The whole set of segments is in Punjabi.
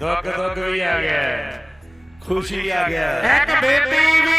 दुग भी आ गया खुशी आ गया एक बेटी भी।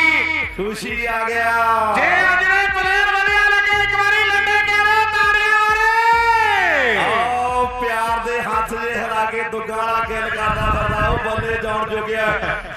खुशी आ गया। जय ਹੱਥ ਜੇ ਹਿਲਾ ਕੇ ਦੁੱਗਾ ਵਾਲਾ ਗਿਲ ਕਰਦਾ ਫਿਰਦਾ ਉਹ ਬੰਦੇ ਜਾਣ ਜੋਗਿਆ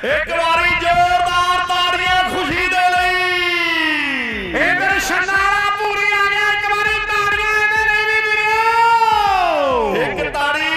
ਇੱਕ ਵਾਰੀ ਜ਼ੋਰਦਾਰ ਤਾੜੀਆਂ ਖੁਸ਼ੀ ਦੇ ਲਈ। ਇਧਰ ਵਾਲਾ ਭੂਰੀ ਆ ਗਿਆ ਇੱਕ ਵਾਰੀ ਤਾੜੀਆਂ ਇਹਦੇ ਲਈ ਵੀ ਵੀਰੋ। ਇੱਕ ਤਾੜੀ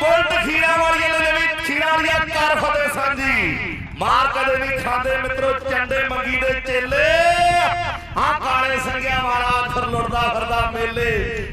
ਬੁਲਟ ਖੀਰਾ ਵਾਲੀਆਂ ਦੇ ਵੀ ਖੀਰਾ ਵਾਲੀਆਂ ਕਰ ਫਤਿਹ ਸਾਂਝੀ। ਮਾਰ ਕਦੇ ਨਹੀਂ ਖਾਂਦੇ ਮਿੱਤਰੋ ਚੰਡੇ ਮੰਗੀ ਦੇ ਚੇਲੇ। ਆ ਕਾਲੇ ਸੰਗਿਆਂ ਵਾਲਾ ਅਥਰ ਲੁੱਟਦਾ ਫਿਰਦਾ ਮੇਲੇ।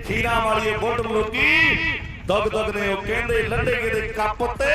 ਖੀਰਾ ਵਾਲੀਏ ਬੁਲਟ ਮਲੋਕੀ ਦੁੱਗ ਦੁੱਗ ਨੇ ਉਹ ਕਹਿੰਦੇ ਲੰਡੇ ਦੇ ਕੱਪ ਤੇ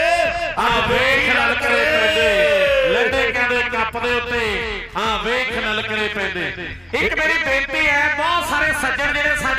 ਆ ਵੇਖ ਨਲਕਰੇ ਪੈਂਦੇ। ਲੱਡੇ ਕਹਿੰਦੇ ਕੱਪ ਦੇ ਉੱਤੇ। ਹਾਂ ਵੇਖ ਨਲਕਰੇ ਪੈਂਦੇ। ਇੱਕ ਮੇਰੀ ਬੇਨਤੀ ਹੈ ਬਹੁਤ ਸਾਰੇ ਸੱਜਣ ਜਿਹੜੇ ਸਾਡੇ